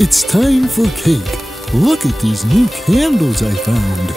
It's time for cake. Look at these new candles I found.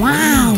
Wow!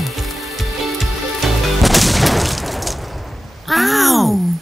Ow!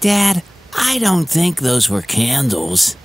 Dad, I don't think those were candles.